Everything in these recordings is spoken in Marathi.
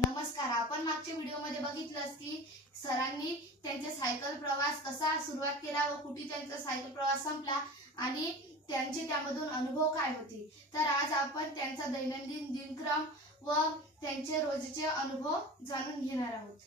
नमस्कार आपण मागच्या व्हिडिओमध्ये बघितलंच की सरांनी त्यांचा सायकल प्रवास कसा सुरुवात केला व कुठे त्यांचा सायकल प्रवास संपला आणि त्यांचे त्यामधून अनुभव काय होते. तर आज आपण त्यांचा दैनंदिन दिनक्रम व त्यांचे रोजचे अनुभव जाणून घेणार आहोत.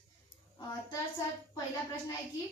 तर सर पहिला प्रश्न आहे की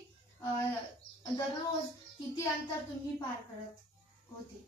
दररोज किती अंतर तुम्ही पार करत होते?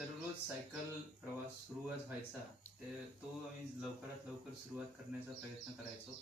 दररोज सायकल प्रवास सुरुवात व्हायचा ते तो आम्ही लवकरात लवकर सुरुवात करण्याचा प्रयत्न करायचो.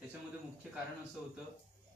त्याच्यामध्ये मुख्य कारण असं होतं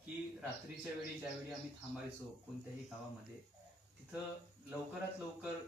की रात्रीच्या वेळी ज्यावेळी आम्ही थांबायचो कोणत्याही गावामध्ये तिथं लवकरात लवकर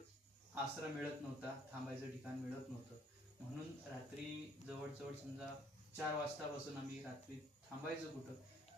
आसरा मिळत नव्हता थांबायचं ठिकाण मिळत नव्हतं. म्हणून रात्री जवळजवळ समजा चार वाजतापासून आम्ही रात्री थांबायचो कुठं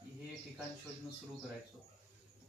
हे ठिकाण शोधणं सुरू करायचो.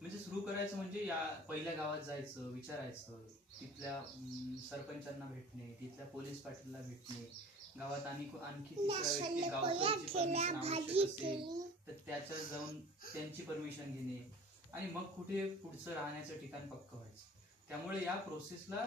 म्हणजे सुरू करायचं म्हणजे या पहिल्या गावात जायचं विचारायचं. तिथल्या सरपंचांना भेटणे तिथल्या पोलीस पाटीलला भेटणे. गावात आणि आणखी तर त्याच्या जाऊन त्यांची परमिशन घेणे. आणि मग कुठे पुढचं राहण्याचं ठिकाण पक्क व्हायचं. त्यामुळे या प्रोसेसला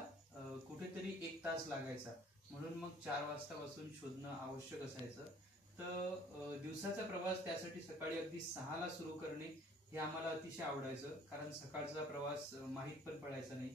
कुठेतरी एक तास लागायचा. म्हणून मग चार वाजतापासून शोधणं आवश्यक असायचं. तर दिवसाचा प्रवास त्यासाठी सकाळी अगदी सहाला सुरू करणे हे आम्हाला अतिशय आवडायचं कारण सकाळचा प्रवास माहीत पण पडायचा नाही.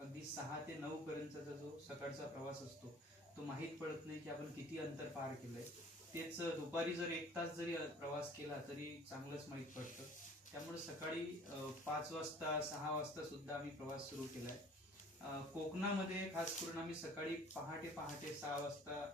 अगदी सहा ते नऊ पर्यंतचा जो सकाळचा प्रवास असतो तो माहीत पडत नाही की आपण किती अंतर पार केलंय. तेच दुपारी जर एक तास जरी प्रवास केला तरी चांगलंच माहीत पडतं. त्यामुळे सकाळी पाच वाजता सहा वाजता सुद्धा आम्ही प्रवास सुरू केलाय. कोकणामध्ये खास करून आम्ही सकाळी पहाटे पहाटे सहा वाजता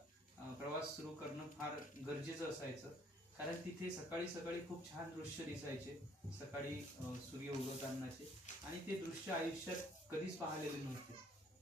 प्रवास सुरू करणं फार गरजेचं असायचं. कारण तिथे सकाळी सकाळी खूप छान दृश्य दिसायचे. सकाळी सूर्य उगवतानाचे. आणि ते दृश्य आयुष्यात कधीच पाहिलेले नव्हते.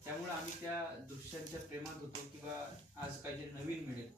त्यामुळे आम्ही त्या दृश्यांच्या प्रेमात होतो किंवा आज काहीतरी नवीन मिळेल.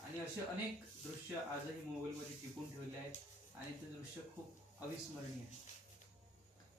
आणि असे अनेक दृश्य आजही मोबाईलमध्ये टिपून ठेवले आहेत. आणि ते दृश्य खूप अविस्मरणीय आहे.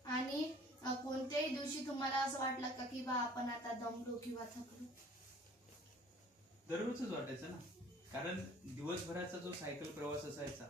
आणि कोणत्याही दिवशी तुम्हाला असं वाटलं का की बा आपण आता दमलो किंवा थकलो? दररोजच वाटायचं ना? कारण दिवसभराचा जो सायकल प्रवास असायचा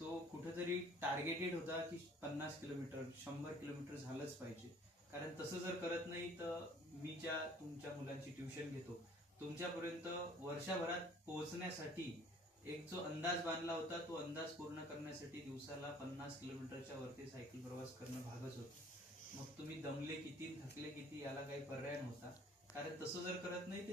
तो कुठेतरी टार्गेटेड होता की पन्नास किलोमीटर शंभर किलोमीटर झालंच पाहिजे. कारण तसं जर करत नाही तर मी ज्या तुमच्या मुलांची ट्युशन घेतो तुमच्यापर्यंत वर्षभरात पोहोचण्यासाठी एक जो अंदाज बांधला होता तो अंदाज पूर्ण करण्यासाठी दिवसाला पन्नास किलोमीटरच्या वरती सायकल प्रवास करणं भागच होतं. मग तुम्ही दमले किती थकले किती याला काही पर्याय नव्हता. कारण तसं जर करत नाही तर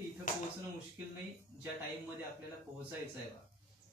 इथं पोहोचणं मुश्किल नाही ज्या टाइममध्ये आपल्याला पोहोचायचं आहे बा.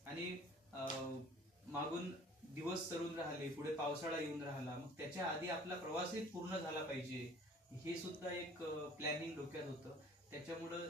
आणि मागून दिवस सरून राहिले पुढे पावसाळा येऊन राहिला मग त्याच्या आधी आपला प्रवासही पूर्ण झाला पाहिजे. हे सुद्धा एक प्लॅनिंग डोक्यात होतं. त्याच्यामुळं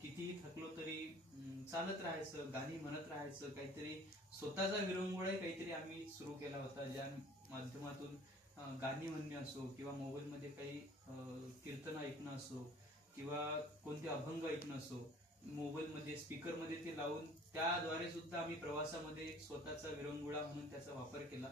कितीही थकलो तरी चालत राहायचं गाणी म्हणत राहायचं काहीतरी स्वतःचा विरंगुळे काहीतरी आम्ही सुरू केला होता ज्या माध्यमातून गाणी म्हणणे असो किंवा मोबाईलमध्ये काही कीर्तन ऐकणं असो किंवा कोणते अभंग ऐकणं असो मोबाईलमध्ये स्पीकरमध्ये ते लावून त्याद्वारे सुद्धा आम्ही प्रवासामध्ये एक स्वतःचा विरंगुळा म्हणून त्याचा वापर केला.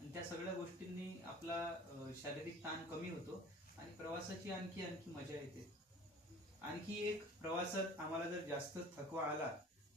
आणि त्या सगळ्या गोष्टींनी आपला शारीरिक ताण कमी होतो आणि प्रवासाची आणखी आणखी मजा येते. आणखी एक प्रवासात आम्हाला जर जास्त थकवा आला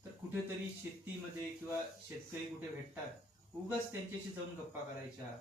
तर कुठेतरी शेतीमध्ये किंवा शेतकरी कुठे भेटतात उगाच त्यांच्याशी जाऊन गप्पा करायच्या.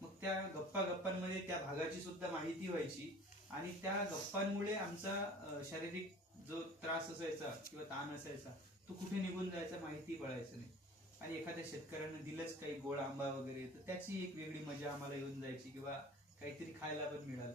मग त्या गप्पा गप्पांमध्ये त्या भागाची सुद्धा माहिती व्हायची. आणि त्या गप्पांमुळे आमचा शारीरिक जो त्रास असायचा किंवा ताण असायचा तो कुठे निघून जायचा माहिती पडायचं नाही. आणि एखाद्या शेतकऱ्यानं दिलंच काही गोड आंबा वगैरे तर त्याची एक वेगळी मजा आम्हाला येऊन जायची किंवा काहीतरी खायला पण मिळालं.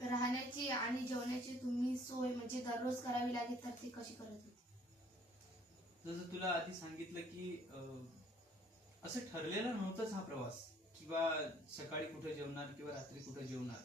राहण्याची आणि जेवणाची तुम्ही सोय म्हणजे दररोज करावी लागेल तर ती कशी करत होती? जसं तुला आधी सांगितलं की असं ठरलेलं नव्हतंच हा प्रवास. किंवा सकाळी कुठे जेवणार किंवा रात्री कुठे जेवणार.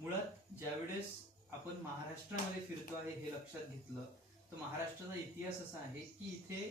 मुळात ज्यावेळेस आपण महाराष्ट्रामध्ये फिरतो आहे हे लक्षात घेतलं तर महाराष्ट्राचा इतिहास असा आहे की इथे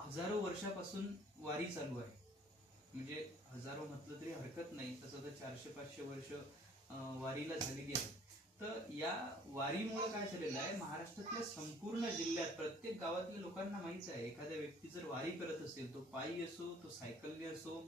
हजारो वर्षापासून वारी चालू आहे. म्हणजे हजारो म्हटलं तरी हरकत नाही तसं तर चारशे पाचशे वर्ष वारीला झालेली आहे. तर या वारीमुळे काय झालेलं आहे महाराष्ट्रातल्या संपूर्ण जिल्ह्यात प्रत्येक गावातल्या लोकांना माहीत आहे एखाद्या व्यक्ती जर वारी करत असेल तो पायी असो तो सायकलने असो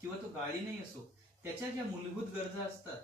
किंवा तो गाडीने असो त्याच्या ज्या मूलभूत गरजा असतात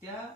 त्या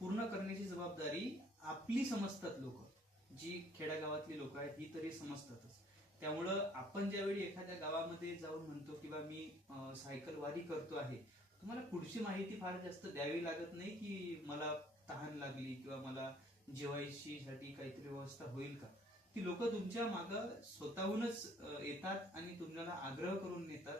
पूर्ण करण्याची जबाबदारी आपली समजतात लोक. जी खेड्यागावातली लोक आहेत ही तरी समजतातच. त्यामुळं आपण ज्यावेळी एखाद्या गावामध्ये जाऊन म्हणतो किंवा मी सायकल वारी करतो आहे तुम्हाला पुढची माहिती फार जास्त द्यावी लागत नाही की मला तहान लागली किंवा मला जेवायची साठी काहीतरी व्यवस्था होईल का? ती लोक तुमच्या माग स्वतःहूनच येतात आणि तुम्हाला आग्रह करून नेतात.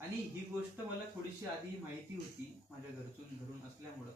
आणि ही गोष्ट मला थोडीशी आधी माहिती होती माझ्या घरतून घरून असल्यामुळं.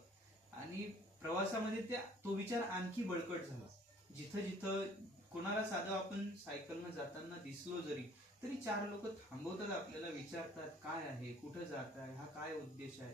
आणि प्रवासामध्ये त्या तो विचार आणखी बळकट झाला. जिथं जिथं कोणाला साधं आपण सायकलनं जाताना दिसलो जरी तरी चार लोक थांबवतात आपल्याला विचारतात काय आहे कुठं जात आहे हा काय उद्देश आहे?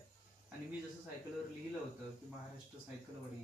आणि मी जसं सायकलवर लिहिलं होतं की महाराष्ट्र सायकलवरी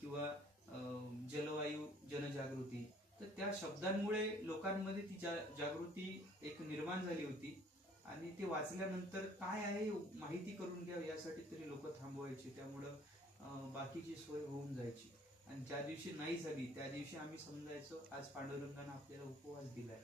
किंवा अं, जलवायू जनजागृती तर त्या शब्दांमुळे लोकांमध्ये ती जा जागृती एक निर्माण झाली होती. आणि ते वाचल्यानंतर काय आहे माहिती करून घ्या यासाठी तरी लोक थांबवायचे. त्यामुळं बाकीची सोय होऊन जायची. आणि ज्या दिवशी नाही झाली त्या दिवशी आम्ही समजायचो आज पांडुरंगानं आपल्याला उपवास दिलाय.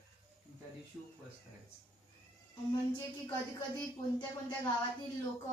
त्या दिवशी उपवास करायचा. म्हणजे की कधी कधी कोणत्या कोणत्या गावातील लोक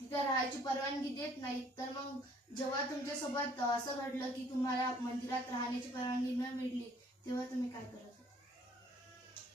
तिथे राहायची परवानगी देत नाहीत तर मग जेव्हा तुमच्यासोबत असं घडलं की तुम्हाला मंदिरात राहण्याची परवानगी न मिळली तेव्हा तुम्ही काय करत?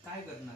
काय करणार?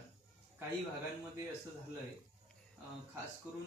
काही भागांमध्ये असं झालंय खास करून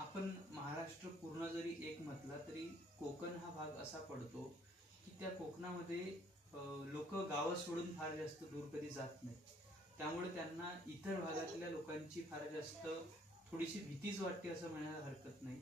आपण महाराष्ट्र पूर्ण जरी एक म्हटला तरी कोकण हा भाग असा पडतो की त्या कोकणामध्ये लोक गावं सोडून फार जास्त दूर कधी जात नाही त्यामुळे त्यांना इतर भागातल्या लोकांची फार जास्त थोडीशी भीतीच वाटते असं म्हणायला हरकत नाही.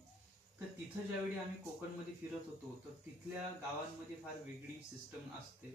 तर तिथं ज्यावेळी आम्ही कोकणमध्ये फिरत होतो तर तिथल्या गावांमध्ये फार वेगळी सिस्टम असते.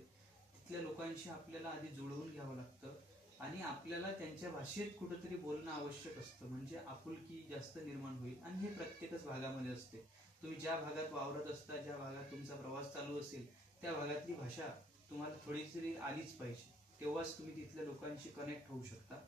तिथल्या लोकांशी आपल्याला आधी जुळवून घ्यावं लागतं. आणि आपल्याला त्यांच्या भाषेत कुठंतरी बोलणं आवश्यक असतं. म्हणजे आपुलकी जास्त निर्माण होईल. आणि हे प्रत्येकच भागामध्ये असते. तुम्ही ज्या भागात वावरत असता ज्या भागात तुमचा प्रवास चालू असेल त्या भागातली भाषा तुम्हाला थोडी तरी आलीच पाहिजे. तेव्हाच तुम्ही तिथल्या लोकांशी कनेक्ट होऊ शकता.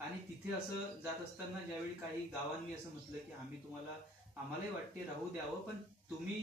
आणि तिथे असं जात असताना ज्यावेळी काही गावांनी असं म्हटलं की आम्ही तुम्हाला आम्हालाही वाटते राहू द्यावं पण तुम्ही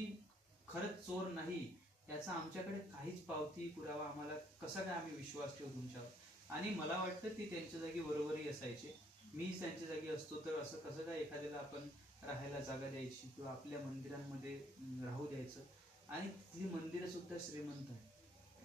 खरंच चोर नाही याचा आमच्याकडे काहीच पावती पुरावा आम्हाला कसा काय आम्ही विश्वास ठेवू तुमच्यावर? आणि मला वाटतं ती त्यांच्या जागी बरोबरही असायचे. मी त्यांच्या जागी असतो तर असं कसं काय एखाद्याला आपण राहायला जागा द्यायची किंवा आपल्या मंदिरांमध्ये राहू द्यायचं? आणि तिथली मंदिरं सुद्धा श्रीमंत आहे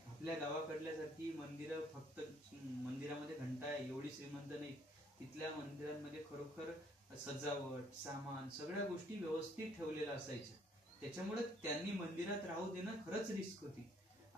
आपल्या गावाकडल्यासारखी मंदिरं फक्त मंदिरामध्ये घंटा आहे एवढी श्रीमंत नाही तिथल्या मंदिरांमध्ये खरोखर सजावट सामान सगळ्या गोष्टी व्यवस्थित ठेवलेल्या असायच्या. त्याच्यामुळे त्यांनी मंदिरात राहू देणं खरंच रिस्क होती.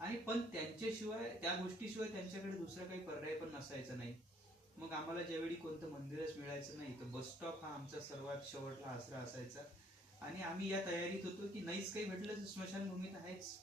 आणि पण त्यांच्याशिवाय त्या गोष्टीशिवाय त्यांच्याकडे दुसरा काही पर्याय पण नसायचा नाही. मग आम्हाला ज्यावेळी कोणतं मंदिरच मिळायचं नाही तर बस स्टॉप हा आमचा सर्वात शेवटला आसरा असायचा. आणि आम्ही या तयारीत होतो की नाहीच काही भेटलं तर स्मशानभूमीत आहेच.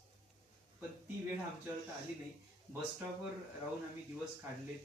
पण ती वेळ आमच्यावर तर आली नाही. बस स्टॉपवर राहून आम्ही दिवस काढले.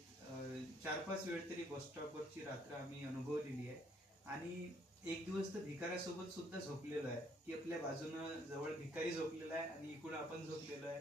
चार पाच वेळ तरी बस स्टॉपवरची रात्र आम्ही अनुभवलेली आहे. आणि एक दिवस तर भिकाऱ्यासोबत सुद्धा झोपलेलो आहे की आपल्या बाजूनं जवळ भिकारी झोपलेला आहे आणि इकडून आपण झोपलेलो आहे.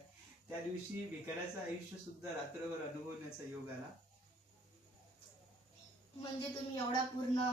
त्या दिवशी भिकाऱ्याचं आयुष्य सुद्धा रात्रभर अनुभवण्याचा योग आला. म्हणजे तुम्ही एवढा पूर्ण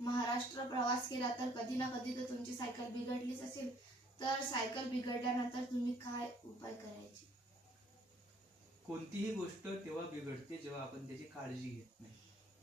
महाराष्ट्र प्रवास केला तर कधी ना कधी तर तुमची सायकल बिघडलीच असेल. तर सायकल बिघडल्यानंतर तुम्ही काय उपाय करायचे? कोणतीही गोष्ट तेव्हा बिघडते जेव्हा आपण त्याची काळजी घेत नाही.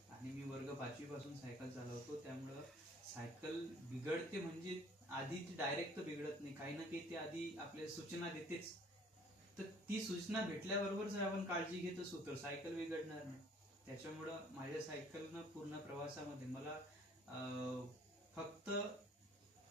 आणि मी वर्ग पाचवी पासून सायकल चालवतो त्यामुळं सायकल बिघडते म्हणजे आधी ती डायरेक्ट बिघडत नाही. काही ना काही ते आधी आपल्याला सूचना देतेच. तर ती सूचना भेटल्याबरोबर जर आपण काळजी घेत असू तर सायकल बिघडणार नाही. त्याच्यामुळं माझ्या सायकलनं पूर्ण प्रवासामध्ये मला फक्त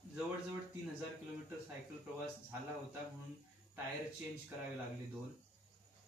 जवळजवळ तीन हजार किलोमीटर सायकल प्रवास झाला होता म्हणून टायर चेंज करावे लागले दोन.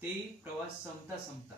ते प्रवास संपता संपता.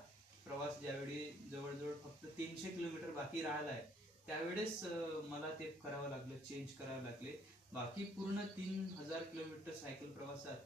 प्रवास ज्यावेळी जवळजवळ फक्त तीनशे किलोमीटर बाकी राहिलाय त्यावेळेस मला ते करावं लागलं चेंज करावं लागले. बाकी पूर्ण तीन हजार किलोमीटर सायकल प्रवासात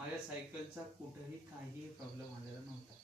माझ्या सायकलचा कुठेही काहीही प्रॉब्लेम आलेला नव्हता.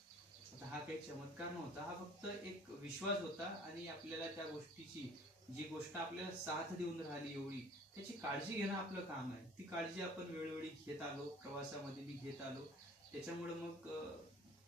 आता हा काही चमत्कार नव्हता हा फक्त एक विश्वास होता आणि आपल्याला त्या गोष्टीची जी गोष्ट आपल्याला साथ देऊन राहिली एवढी त्याची काळजी घेणं आपलं काम आहे. ती काळजी आपण वेळोवेळी घेत आलो प्रवासामध्ये मी घेत आलो. त्याच्यामुळे मग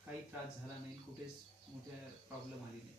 काही त्रास झाला नाही कुठेच मोठ्या प्रॉब्लेम आली नाही.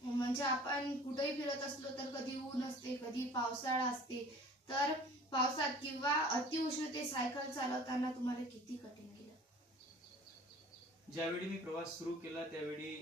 म्हणजे आपण कुठेही फिरत असलो तर कधी ऊन असते कधी पावसाळा असते तर पावसात किंवा अतिउष्णतेत सायकल चालवताना तुम्हाला किती कठीण गेलं ज्यावेळी मी प्रवास सुरू केला त्यावेळी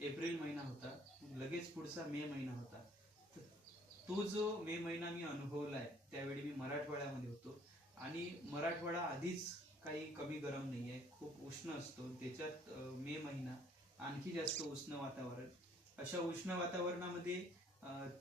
एप्रिल महिना होता. लगेच पुढचा मे महिना होता. तो जो मे महिना मी अनुभवलाय त्यावेळी मी मराठवाड्यामध्ये होतो. आणि मराठवाडा आधीच काही कमी गरम नाही आहे खूप उष्ण असतो. त्याच्यात मे महिना आणखी जास्त उष्ण वातावरण. अशा उष्ण वातावरणामध्ये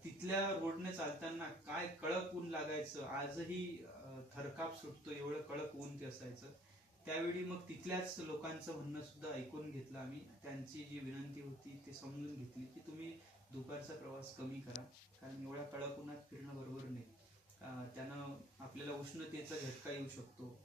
तिथल्या रोडने चालताना काय कडक ऊन लागायचं? आजही थरकाप सुटतो एवढं कडक ऊन ते असायचं. त्यावेळी मग तिथल्याच लोकांचं म्हणणं सुद्धा ऐकून घेतलं आम्ही. त्यांची जी विनंती होती ते समजून घेतली की तुम्ही दुपारचा प्रवास कमी करा. कारण एवढ्या कडक उन्हात फिरणं बरोबर नाही. त्यानं आपल्याला उष्णतेचा झटका येऊ शकतो.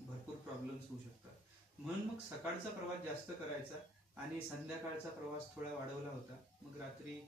भरपूर प्रॉब्लेम्स होऊ शकतात. म्हणून मग सकाळचा प्रवास जास्त करायचा आणि संध्याकाळचा प्रवास थोडा वाढवला होता. मग रात्री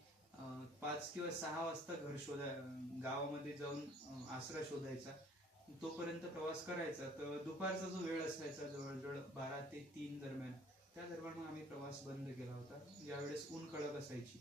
पाच किंवा सहा वाजता घर शोधा गावामध्ये जाऊन आसरा शोधायचा. तोपर्यंत प्रवास करायचा. तर दुपारचा जो वेळ असायचा जवळजवळ बारा ते तीन दरम्यान त्या दरम्यान मग आम्ही प्रवास बंद केला होता. ज्यावेळेस ऊन कडक असायची.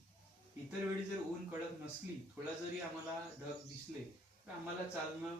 इतर वेळी जर ऊन कडक नसली थोडा जरी आम्हाला ढग दिसले तर आम्हाला चालणं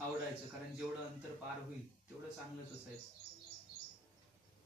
आवडायचं. कारण जेवढं अंतर पार होईल तेवढं चांगलंच असायचं.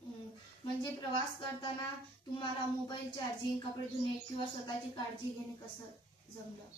म्हणजे प्रवास करताना तुम्हाला मोबाईल चार्जिंग कपडे धुणे किंवा स्वतःची काळजी घेणे कसं जमलं?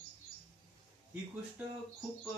ही गोष्ट खूप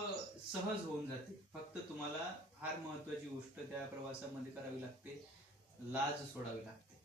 सहज होऊन जाते. फक्त तुम्हाला फार महत्वाची गोष्ट त्या प्रवासामध्ये करावी लागते. लाज सोडावी लागते.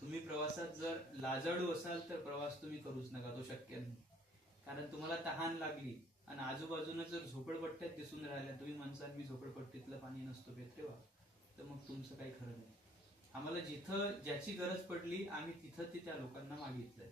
तुम्ही प्रवासात जर लाजाळू असाल तर प्रवास तुम्ही करूच नका तो शक्य नाही. कारण तुम्हाला तहान लागली आणि आजूबाजूनं जर झोपडपट्ट्यात दिसून राहिल्या तुम्ही म्हणसाल मी झोपडपट्टीतलं पाणी नसतो पेत तर मग तुमचं काही खरं नाही. आम्हाला जिथं ज्याची गरज पडली आम्ही तिथं ते त्या लोकांना मागितलंय.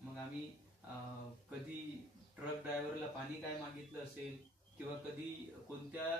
मग आम्ही अं, कधी ट्रक ड्रायव्हरला पाणी काय मागितलं असेल किंवा कधी कोणत्या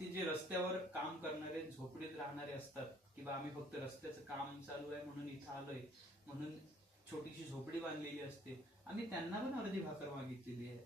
ते जे रस्त्यावर काम करणारे झोपडीत राहणारे असतात किंवा आम्ही फक्त रस्त्याचं काम चालू आहे म्हणून इथं आलोय म्हणून छोटीशी झोपडी बांधलेली असते आम्ही त्यांना पण अर्धी भाकर मागितलेली आहे.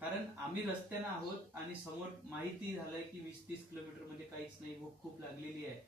कारण आम्ही रस्त्यानं आहोत आणि समोर माहिती झालंय की वीस तीस किलोमीटरमध्ये काहीच नाही भूक खूप लागलेली आहे.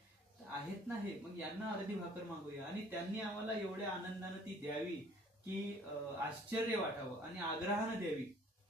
आहेत ना हे मग यांना अर्धी भाकर मागूया. आणि त्यांनी आम्हाला एवढ्या आनंदानं ती द्यावी की आश्चर्य वाटावं आणि आग्रहानं द्यावी.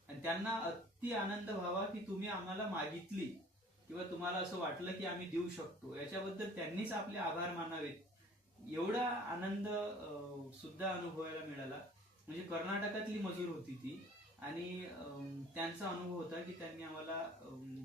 आणि त्यांना अति आनंद व्हावा की तुम्ही आम्हाला मागितली किंवा तुम्हाला असं वाटलं की आम्ही देऊ शकतो. याच्याबद्दल त्यांनीच आपले आभार मानावेत. एवढा आनंद सुद्धा अनुभवायला मिळाला. म्हणजे कर्नाटकातली मजूर होती ती. आणि अं, त्यांचा अनुभव होता की त्यांनी आम्हाला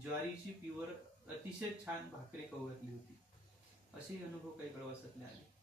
ज्वारीची प्युअर अतिशय छान भाकरी खाऊ घातली होती. असे अनुभव काही प्रवासातले आले.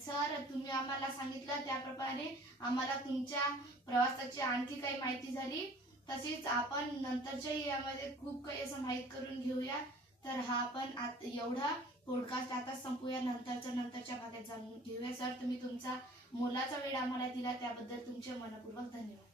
सर तुम्ही आम्हाला सांगितलं त्याप्रमाणे आम्हाला तुमच्या प्रवासाची आणखी काही माहिती झाली. तसेच आपण नंतरच्या यामध्ये खूप काही असं माहीत करून घेऊया. तर हा आपण आत- एवढा पॉडकास्ट आता संपूया. नंतरच्या नंतरच्या भागात जाणून घेऊया. सर तुम्ही तुमचा मोलाचा वेळ आम्हाला दिला. त्याबद्दल तुमचे मनपूर्वक धन्यवाद.